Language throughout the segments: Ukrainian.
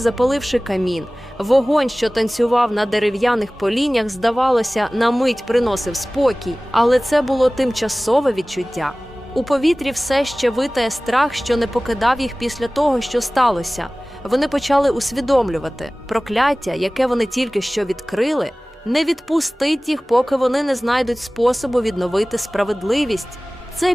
запаливши камін. Вогонь, що танцював на дерев'яних поліннях, здавалося, на мить приносив спокій, але це було тимчасове відчуття. У повітрі все ще витає страх, що не покидав їх після того, що сталося. Вони почали усвідомлювати прокляття, яке вони тільки що відкрили, не відпустить їх, поки вони не знайдуть способу відновити справедливість. Це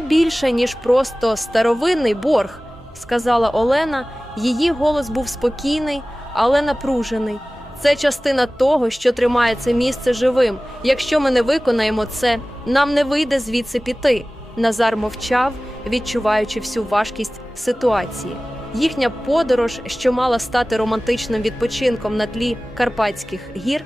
більше ніж просто старовинний борг, сказала Олена. Її голос був спокійний, але напружений. Це частина того, що тримає це місце живим. Якщо ми не виконаємо це, нам не вийде звідси піти. Назар мовчав, відчуваючи всю важкість ситуації. Їхня подорож, що мала стати романтичним відпочинком на тлі Карпатських гір,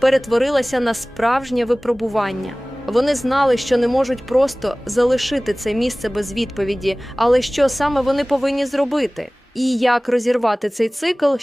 перетворилася на справжнє випробування. Вони знали, що не можуть просто залишити це місце без відповіді, але що саме вони повинні зробити, і як розірвати цей цикл,